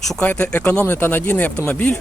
Шукаєте економний та надійний автомобіль?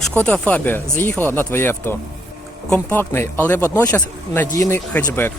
Шкода Фабія заїхала на твоє авто. Компактний, але водночас надійний хетчбек.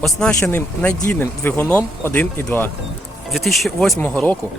Оснащеним надійним двигуном 1.2 2008 року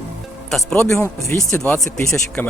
та з пробігом 220 тисяч км.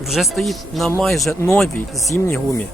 Вже стоїть на майже новій зимній гумі.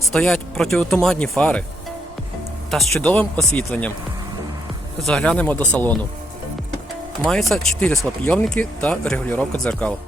Стоять протиавтоматні фари та з чудовим освітленням. Заглянемо до салону. Мається 4 склопідйомники та регулювання дзеркал.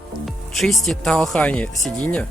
Чисті та охайні сидіння,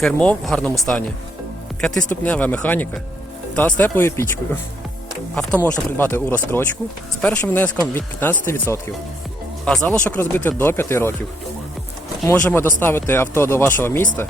кермо в гарному стані, п'ятиступнева механіка та з теплою пічкою. Авто можна придбати у розстрочку з першим внеском від 15%, а залишок розбити до 5 років. Можемо доставити авто до вашого міста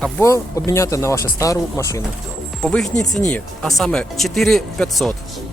або обміняти на вашу стару машину. По вигідній ціні, а саме 4500 в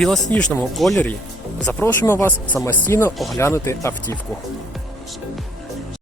білосніжному кольорі, запрошуємо вас самостійно оглянути автівку.